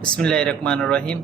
বিসমিল্লাহ রহমান রহিম।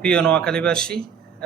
প্রিয় নোয়াখালীবাসী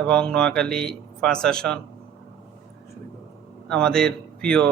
এবং নোয়াখালী পাঁচ আসন, আমাদের প্রিয়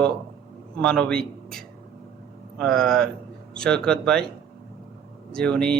মানবিক শওকত ভাই, যে উনি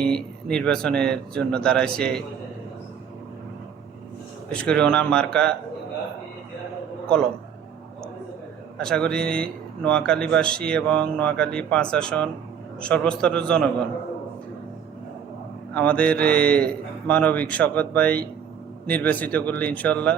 নির্বাচনের জন্য দাঁড়াইছে। বিশেষ করে ওনার মার্কা কলম। আশা করি নোয়াখালীবাসী এবং নোয়াখালী পাঁচ আসন সর্বস্তরের জনগণ। আমাদের মানবিক শকত ভাই নির্বাচিত করলে ইনশাল্লাহ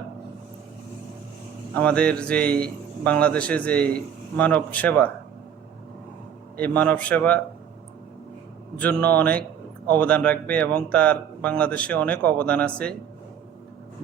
আমাদের যেই বাংলাদেশে যেই মানব সেবা, এই মানব সেবা জন্য অনেক অবদান রাখবে এবং তার বাংলাদেশে অনেক অবদান আছে।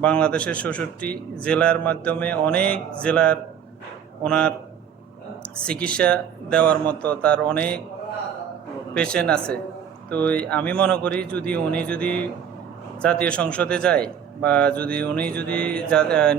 বাংলাদেশের ষষট্টি জেলার মাধ্যমে অনেক জেলার ওনার চিকিৎসা দেওয়ার মতো তার অনেক পেশেন্ট আছে। তো আমি মনে করি যদি উনি যদি জাতীয় সংসদে যায় বা যদি উনি যদি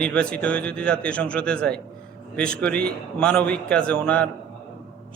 নির্বাচিত হয়ে যদি জাতীয় সংসদে যায় বেশ করি মানবিক কাজে ওনার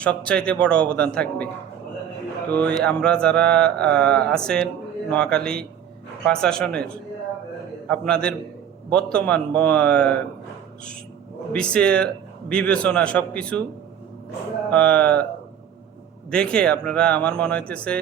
সবচাইতে বড় অবদান থাকবে। তো আমরা যারা আছেন নোয়াখালী পাঁচ আসনের, আপনাদের বর্তমান বিশ্বের বিবেচনা সব কিছু দেখে আপনারা, আমার মনে হইতেছে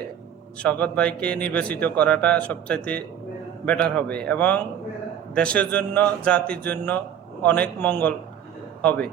শকত ভাইকে নির্বাচিত করাটা সবচাইতে বেটার হবে এবং দেশের জন্য, জাতির জন্য অনেক মঙ্গল হবে।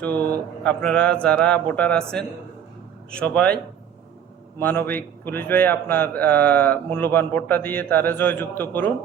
তো আপনারা যারা ভোটার আছেন, সবাই মানবিক পুলিশ ভাই আপনার মূল্যবান ভোটটা দিয়ে তারে জয়যুক্ত করুন।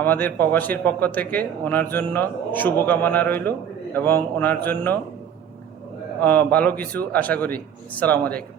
আমাদের প্রবাসীর পক্ষ থেকে ওনার জন্য শুভকামনা রইল এবং ওনার জন্য ভালো কিছু আশা করি। সালাম আলাইকুম।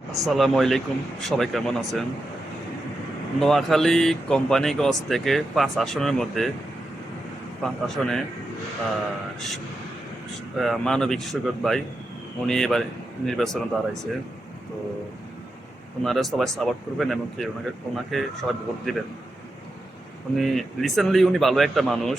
আসসালামু আলাইকুম, সবাই কেমন আছেন? নোয়াখালী কোম্পানিগঞ্জ থেকে পাঁচ আসনের মধ্যে, পাঁচ আসনে মানবিক সুগত ভাই, উনি এবার নির্বাচনে দাঁড়াইছে। তো ওনারা সবাই সাপোর্ট করবেন এবং ওনাকে ওনাকে সবাই ভোট দিবেন। উনি রিসেন্টলি উনি ভালো একটা মানুষ।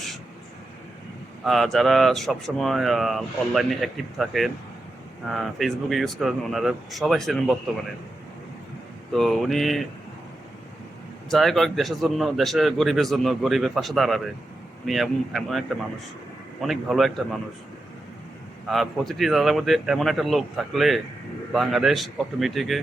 যারা সবসময় অনলাইনে অ্যাক্টিভ থাকেন ফেসবুকে ইউজ করেন, ওনারা সবাই ছিলেন বর্তমানে তো উনি যাই কয়েক দেশের জন্য দেশের গরিবের জন্য, গরিবের পাশে দাঁড়াবে। উনি এমন এমন একটা মানুষ, অনেক ভালো একটা মানুষ। আর প্রতিটি জেলার মধ্যে এমন একটা লোক থাকলে বাংলাদেশ অটোমেটিকে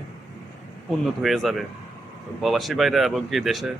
উন্নত হয়ে যাবে। প্রবাসী বাইরে এবং কি দেশে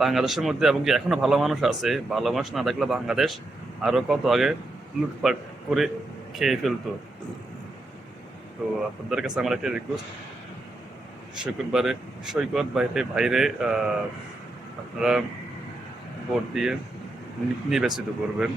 বাংলাদেশের মধ্যে এবং কি এখনও ভালো মানুষ আছে, ভালো মানুষ না থাকলে বাংলাদেশ আরও কত আগে লুটপাট করে খেয়ে ফেলতো। তো আপনাদের কাছে আমার একটা রিকোয়েস্ট শুক্রবারে সৈকত বাইরে বাইরে আপনারা ভোট দিয়ে নির্বাচিত করবেন।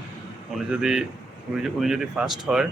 উনি যদি, উনি যদি- ফার্স্ট হয়,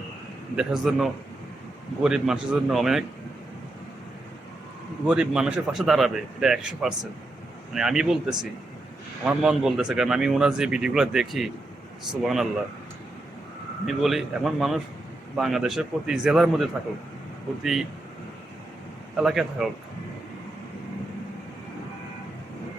দেশের জন্য, গরিব মানুষের জন্য অনেক, গরিব মানুষের পাশে দাঁড়াবে, এটা একশো পার্সেন্ট মানে আমি বলতেছি, আমার মন বলতেছে, কারণ আমি ওনার যে ভিডিওগুলো দেখি সুবান আল্লাহ আমি বলি, এমন মানুষ বাংলাদেশের প্রতি জেলার মধ্যে থাকুক, প্রতি এলাকায় থাকুক।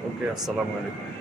ওকে, আসসালামু আলাইকুম।